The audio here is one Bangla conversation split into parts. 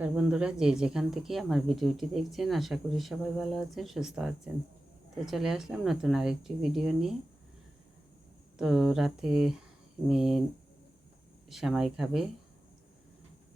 নমস্কার বন্ধুরা, যে যেখান থেকে আমার ভিডিওটি দেখছেন, আশা করি সবাই ভালো আছেন, সুস্থ আছেন। তো চলে আসলাম নতুন আরেকটি ভিডিও নিয়ে। তো রাতে মেয়ে সেমাই খাবে।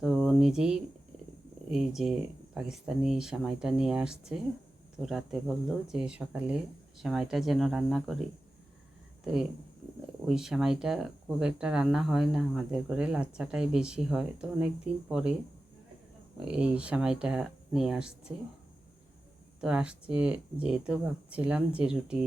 তো নিজেই এই যে পাকিস্তানি সেমাইটা নিয়ে আসছে। তো রাতে বলল যে সকালে সেমাইটা যেন রান্না করি। তো ওই সেমাইটা খুব একটা রান্না হয় না, আমাদের করে লাচ্চাটাই বেশি হয়। তো অনেক দিন পরে এই সেমাইটা নিয়ে আসছে। তো আসছে যেহেতু ভাবছিলাম যে রুটি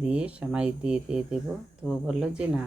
দিয়ে সেমাই দিয়ে দিয়ে দেব, তো বলল যে না,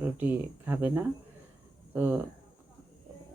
রুটি খাবে না। তো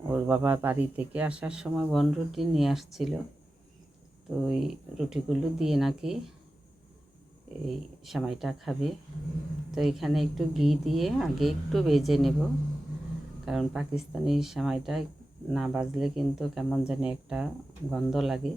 ওর বাবা বাড়ি থেকে আসার সময় বন রুটি নিয়ে আসছিল। তো ওই রুটিগুলো দিয়ে নাকি এই সেমাইটা খাবে। তো এখানে একটু ঘি দিয়ে আগে একটু ভেজে নেব, কারণ পাকিস্তানি সেমাইটা না বাজলে কিন্তু কেমন জানি একটা গন্ধ লাগে।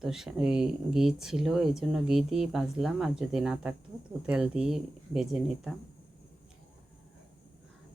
তো এই ঘি ছিল, এই জন্য ঘি দিয়ে বাজলাম, আর যদি না থাকতো তো তেল দিয়ে বেজে নিতাম।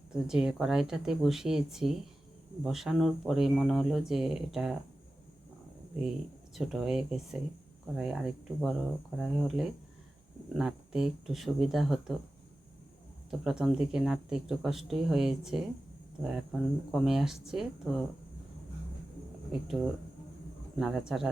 তো যে কড়াইটাতে বসিয়েছি, বসানোর পরে মনে হলো যে এটা এই ছোটো হয়ে গেছে, কড়াই আরেকটু বড় কড়াই হলে নাড়তে একটু সুবিধা হতো। তো প্রথম দিকে নাড়তে একটু কষ্টই হয়েছে। তো এখন কমে আসছে, তো একটু নাড়াচাড়া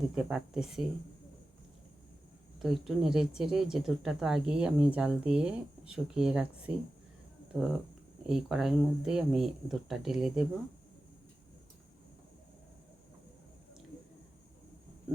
দিতে পারতেছি। তো একটু নেড়ে চেড়ে যে দুধটা তো আগেই আমি জাল দিয়ে শুকিয়ে রাখছি, তো এই কড়াইয়ের মধ্যেই আমি দুধটা ঢেলে দেব।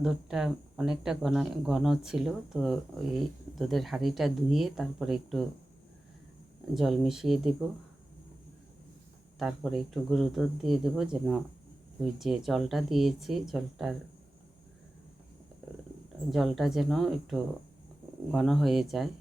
দুধটা অনেকটা ঘন ঘন ছিল, তো ওই দুধের হাঁড়িটা ধুয়ে তারপরে একটু জল মিশিয়ে দেবো। তারপরে একটু গুঁড়ো দুধ দিয়ে দেবো যেন ওই যে জলটা দিয়েছি, জলটার, জলটা যেন একটু ঘন হয়ে যায়,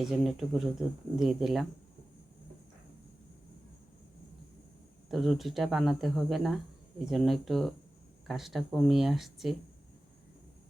এই জন্য একটু গুঁড়ো দুধ দিয়ে দিলাম। তো রুটিটা বানাতে হবে না, এই জন্য একটু কাজটা কমিয়ে আসছে।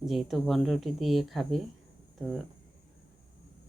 যেহেতু বন রুটি দিয়ে খাবে, তো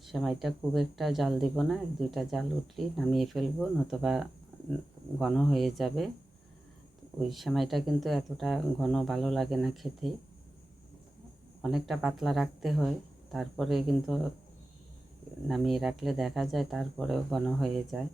সেমাইটা খুব একটা জাল দেব না, দুইটা জাল উঠলেই নামিয়ে ফেলব, নতুবা ঘন হয়ে যাবে। ওই সেমাইটা কিন্তু এতটা ঘন ভালো লাগে না খেতে। অনেকটা পাতলা রাখতে হয়, তারপরে কিন্তু নামিয়ে রাখলে দেখা যায় তারপরেও ঘন হয়ে যায়।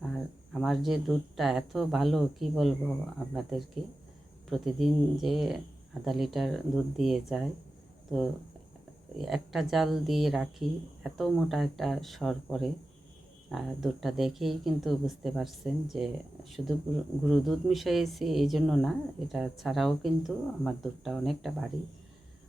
আর আমার যে দুধটা এত ভালো, কি বলব আপনাদেরকে? প্রতিদিন যে আধা লিটার দুধ দিয়ে যায়, তো একটা জাল দিয়ে রাখি, এত মোটা একটা সর পরে আর দুধটা দেখেই কিন্তু বুঝতে পারছেন যে শুধু গুঁড়ো দুধ মিশিয়েছি এই জন্য না, এটা ছাড়াও কিন্তু আমার দুধটা অনেকটা বাড়ি,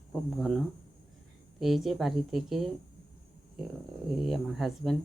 খুব ঘন। এই যে বাড়ি থেকে এই আমার হাজব্যান্ড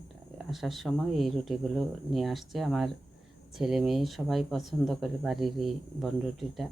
আসার সময় এই রুটিগুলো নিয়ে আসছে। আমার ছেলে মেয়ে সবাই পছন্দ করে বাড়ির এই বন রুটিটা।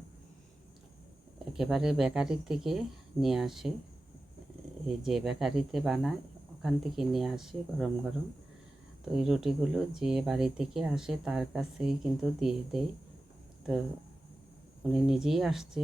একেবারে বেকারি থেকে নিয়ে আসে। এই যে বেকারিতে বানায়, ওখান থেকে নিয়ে আসে গরম গরম। তো এই রুটিগুলো যে বাড়ি থেকে আসে তার কাছেই কিন্তু দিয়ে দেয় তো উনি নিজেই আসছে,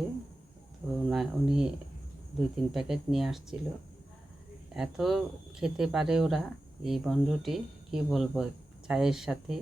তো উনি দুই তিন প্যাকেট নিয়ে আসছিল। এত খেতে পারে ওরা এই বন্ধুটি কি বলব, চায়ের সাথে।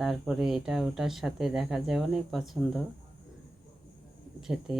তারপরে এটা ওটার সাথে দেখা যায় অনেক পছন্দ খেতে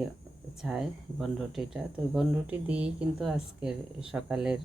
চায় বনরুটিটা তো বনরুটি দিয়েই কিন্তু আজকের সকালের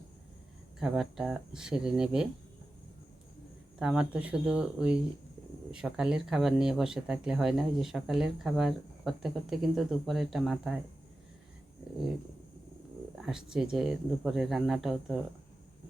খাবারটা সেরে নেবে। তো আমার তো শুধু ওই সকালের খাবার নিয়ে বসে থাকলে হয় না, ওই যে সকালের খাবার করতে করতে কিন্তু দুপুরেরটা মাথায় আসছে যে দুপুরের রান্নাটাও তো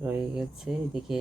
রয়ে গেছে, এদিকে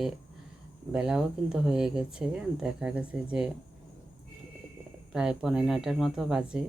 বেলাও কিন্তু হয়ে গেছে, দেখা গেছে যে প্রায় পনেরো নয়টার মতো বাজে,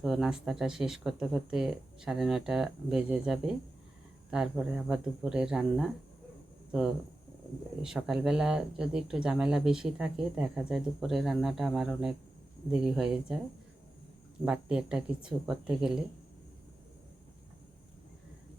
তো নাস্তাটা শেষ করতে করতে সাড়ে নয়টা বেজে যাবে, তারপরে আবার দুপুরের রান্না, তো সকালবেলা যদি একটু ঝামেলা বেশি থাকে, দেখা যায় দুপুরে রান্নাটা আমার অনেক দেরি হয়ে যায়। বাড়তি একটা কিছু করতে গেলে।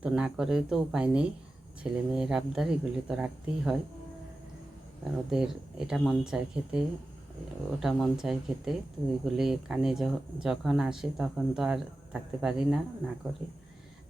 তো না করে তো উপায় নেই। ছেলে মেয়ের আবদার এগুলি তো রাখতেই হয়। ওদের এটা মন চায় খেতে, ওটা মন চায় খেতে। তো এগুলি কানে যখন আসে তখন তো আর থাকতে পারি না না করে।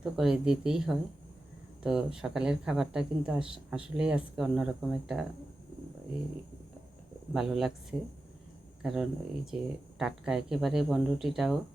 তো করে দিতেই হয়। তো সকালের খাবারটা কিন্তু আসলেই আজকে অন্যরকম একটা ভালো লাগছে। কারণ এই যে টাটকা একেবারে বনরুটিটাও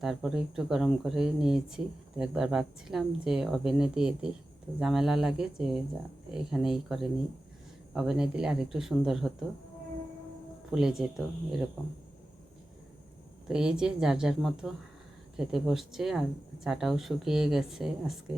তারপরে একটু গরম করে নিয়েছি। তো একবার ভাবছিলাম যে ওভেনে দিয়ে দিই। তো ঝামেলা লাগে যে যা- এখানেই করে নিই। ওভেনে দিলে আর একটু সুন্দর হতো, ফুলে যেত এরকম। তো এই যে যার যার মতো খেতে বসছে আর চাটাও শুকিয়ে গেছে আজকে।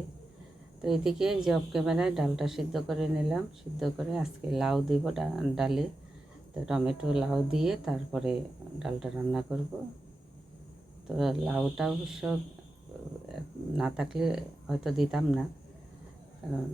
তো এদিকে জব ক্যামেরায় ডালটা সিদ্ধ করে নিলাম। সিদ্ধ করে আজকে লাউ দিব ডালে। তো টমেটো লাউ দিয়ে তারপরে ডালটা রান্না করব। তো লাউটা অবশ্য না থাকলে হয়তো দিতাম না। কারণ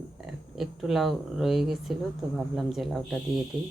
একটু লাউ রয়ে গেছিল, তো ভাবলাম যে লাউটা দিয়ে দিই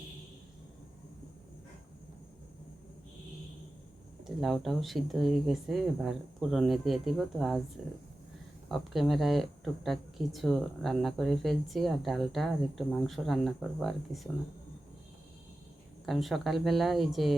তো লাউটাও সিদ্ধ হয়ে গেছে, এবার পুরনে দিয়ে দিব। তো আজ অফ ক্যামেরায় টুকটাক কিছু রান্না করে ফেলছি, আর ডালটা আর একটু মাংস রান্না করব আর কিছু না। কারণ সকালবেলা এই যে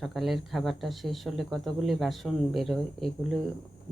সকালের খাবারটা শেষ হলে কতগুলি বাসন বেরোয়, এগুলো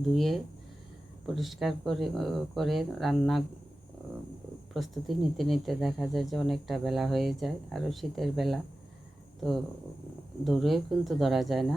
ধুয়ে পরিষ্কার করে করে রান্না প্রস্তুতি নিতে নিতে দেখা যায় যে অনেকটা বেলা হয়ে যায়, আরও শীতের বেলা। তো দৌড়েও কিন্তু ধরা যায় না।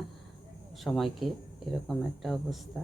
সময়কে এরকম একটা অবস্থা।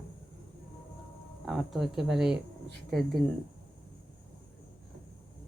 আমার তো একেবারে শীতের দিন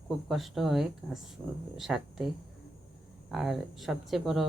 খুব কষ্ট হয় কাজ সারতে। আর সবচেয়ে বড়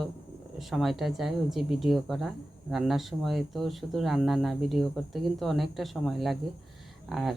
সময়টা যায় ওই যে ভিডিও করা। রান্নার সময় তো শুধু রান্না না ভিডিও করতে কিন্তু অনেকটা সময় লাগে। আর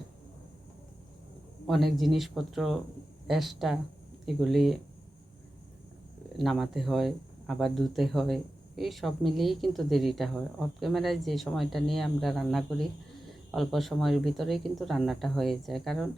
অনেক জিনিসপত্র এক্সট্রা এগুলি নামাতে হয়, আবার ধুতে হয়। এই সব মিলিয়েই কিন্তু দেরিটা হয়। অফ ক্যামেরায় যে সময়টা নিয়ে আমরা রান্না করি, অল্প সময়ের ভিতরেই কিন্তু রান্নাটা হয়ে যায়। কারণ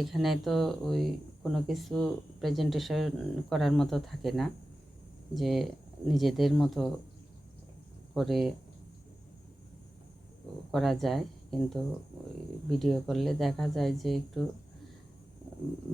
এখানে তো ওই কোনো কিছু প্রেজেন্টেশন করার মতো থাকে না যে নিজেদের মতো করে করা যায়। কিন্তু ভিডিও করলে দেখা যায় যে একটু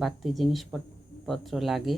বাড়তি জিনিসপত্র লাগে।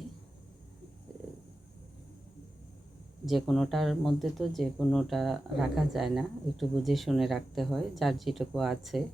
যে কোনোটার মধ্যে তো যে কোনোটা রাখা যায় না, একটু বুঝে শুনে রাখতে হয়, যার যেটুকু আছে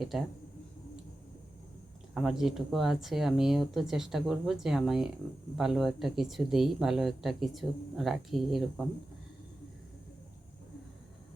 এটা। আমার যেটুকু আছে আমিও তো চেষ্টা করব যে আমি ভালো একটা কিছু দেই, ভালো একটা কিছু রাখি এরকম।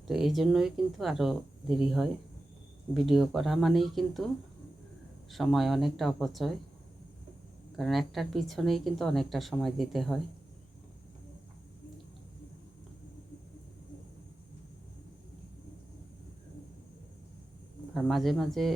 তো এই জন্যই কিন্তু আরও দেরি হয়। ভিডিও করা মানেই কিন্তু সময় অনেকটা অপচয়, কারণ একটার পিছনেই কিন্তু অনেকটা সময় দিতে হয়। আর মাঝে মাঝে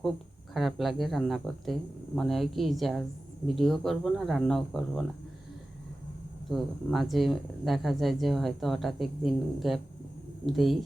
খুব খারাপ লাগে রান্না করতে। মনে হয় কি যে আজ ভিডিও করব না, রান্নাও করব না। তো মাঝে দেখা যায় যে হয়তো হঠাৎ একদিন গ্যাপ দেই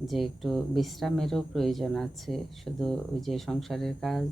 যে একটু বিশ্রামেরও প্রয়োজন আছে। শুধু ওই যে সংসারের কাজ,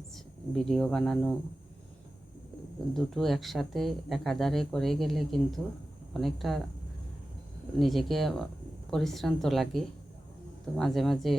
ভিডিও বানানো, দুটো একসাথে একাধারে করে গেলে কিন্তু অনেকটা নিজেকে পরিশ্রান্ত লাগে। তো মাঝে মাঝে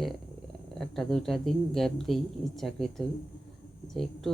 একটা, দুইটা দিন গ্যাপ দিই ইচ্ছাকৃতই যে একটু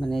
মানে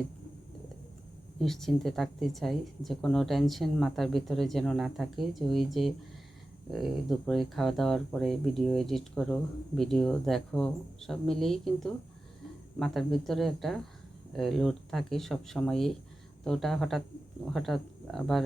নিশ্চিন্তে থাকতে চাই, যে কোনো টেনশন মাথার ভিতরে যেন না থাকে, যে ওই যে দুপুরে খাওয়া দাওয়ার পরে ভিডিও এডিট করো ভিডিও দেখো, সব মিলেই কিন্তু মাথার ভিতরে একটা লোড থাকে সব সময়ই। তো ওটা হঠাৎ হঠাৎ আবার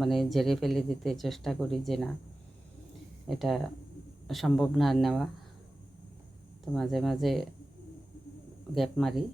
মানে ঝেড়ে ফেলে দিতে চেষ্টা করি যে না, এটা সম্ভব না নেওয়া। তো মাঝে মাঝে গ্যাপ মারি।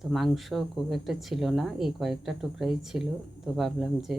তো মাংস খুব একটা ছিল না, এই কয়েকটা টুকরাই ছিল। তো ভাবলাম যে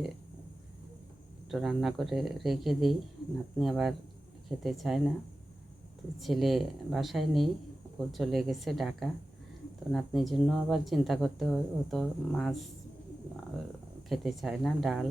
একটু রান্না করে রেখে দিই, নাতনি আবার খেতে চায় না। তো ছেলে বাসায় নেই, ও চলে গেছে ঢাকা। তো নাতনির জন্য আবার চিন্তা করতে হয়, ও তো মাছ খেতে চায় না, ডাল।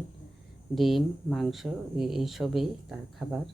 ডিম, মাংস এই- এইসবই তার খাবার।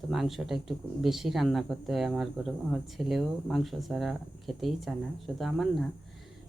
তো মাংসটা একটু বেশি রান্না করতে হয় আমার ঘরেও আমার ছেলেও মাংস ছাড়া খেতেই চায় না, শুধু আমার না,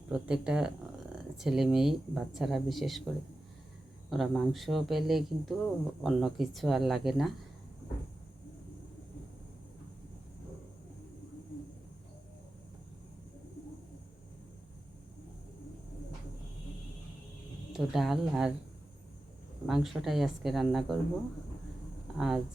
প্রত্যেকটা ছেলে মেয়েই বাচ্চারা বিশেষ করে। ওরা মাংস পেলে কিন্তু অন্য কিছু আর লাগে না তো ডাল আর মাংসটাই আজকে রান্না করব। আজ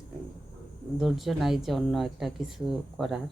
ধৈর্য নাই যে অন্য একটা কিছু করার।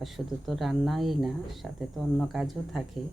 আর শুধু তো রান্নাই না, সাথে তো অন্য কাজও থাকে।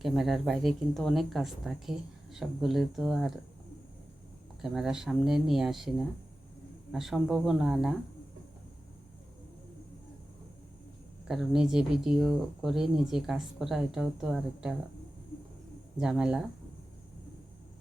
ক্যামেরার বাইরে কিন্তু অনেক কাজ থাকে, সবগুলো তো আর ক্যামেরার সামনে নিয়ে আসি না। আর সম্ভবও না না। কারণ নিজে ভিডিও করে নিজে কাজ করা, এটাও তো আরেকটা ঝামেলা।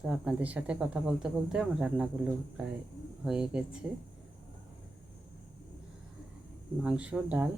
তো আপনাদের সাথে কথা বলতে বলতে আমার রান্নাগুলো প্রায় হয়ে গেছে। মাংস, ডাল,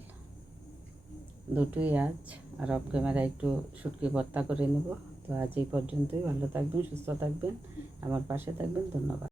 দুটোই আজ। আর অফ ক্যামেরা একটু শুটকি ভর্তা করে নেব। তো আজ এই পর্যন্তই। ভালো থাকবেন, সুস্থ থাকবেন, আমার পাশে থাকবেন। ধন্যবাদ।